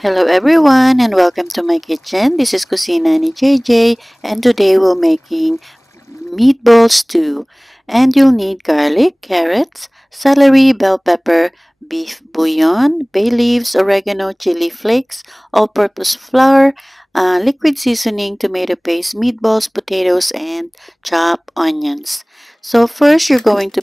Hello everyone and welcome to my kitchen. This is Cucina ni JJ and today we're making meatball stew. And you'll need garlic, carrots, celery, bell pepper, beef bouillon, bay leaves, oregano, chili flakes, all-purpose flour, uh, liquid seasoning, tomato paste, meatballs, potatoes, and chopped onions. So first you're going to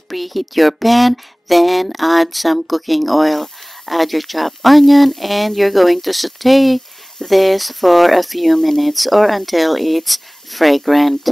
preheat your pan, then add some cooking oil. Add your chopped onion and you're going to saute this for a few minutes or until it's fragrant.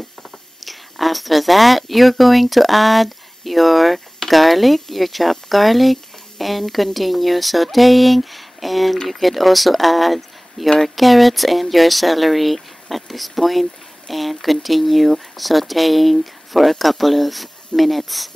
After that, you're going to add your garlic, your chopped garlic and continue sauteing and you could also add your carrots and your celery at this point and continue sauteing for a couple of minutes.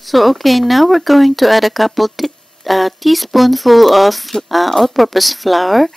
So okay, now we're going to add a couple a teaspoonful of uh, all-purpose flour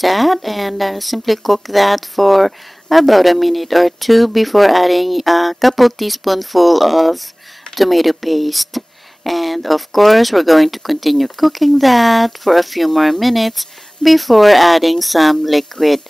that and uh, simply cook that for about a minute or two before adding a couple teaspoonful of tomato paste. And of course we're going to continue cooking that for a few more minutes before adding some liquid.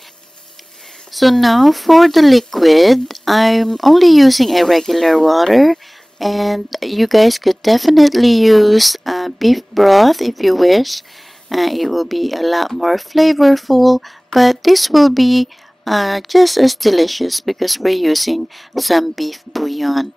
So now for the liquid I'm only using a regular water and you guys could definitely use uh, beef broth if you wish. Uh, it will be a lot more flavorful but this will be uh, just as delicious because we're using some beef bouillon.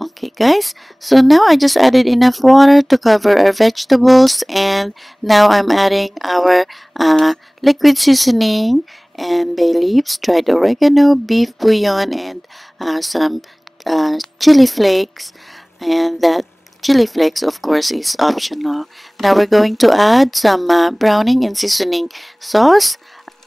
Okay guys. So now I just added enough water to cover our vegetables and now I'm adding our uh, liquid seasoning and bay leaves, dried oregano, beef bouillon, and uh, some uh, chili flakes and that chili flakes of course is optional. Now we're going to add some uh, browning and seasoning sauce.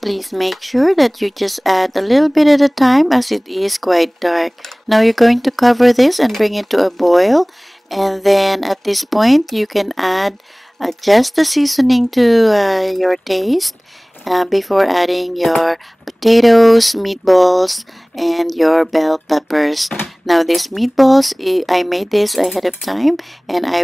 Please make sure that you just add a little bit at a time as it is quite dark. Now you're going to cover this and bring it to a boil and then at this point you can add adjust the seasoning to uh, your taste uh, before adding your potatoes, meatballs, and your bell peppers. Now these meatballs, I made this ahead of time and I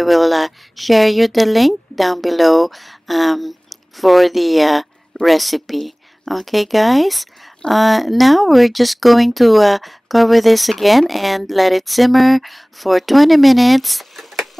will uh, share you the link down below um, for the uh, recipe. Okay guys, uh, now we're just going to uh, cover this again and let it simmer for 20 minutes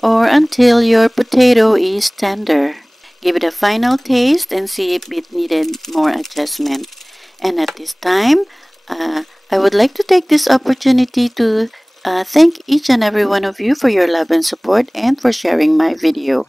or until your potato is tender. Give it a final taste and see if it needed more adjustment. And at this time, uh, I would like to take this opportunity to uh, thank each and every one of you for your love and support and for sharing my video.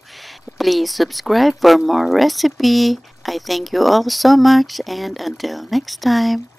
Please subscribe for more recipe. I thank you all so much and until next time.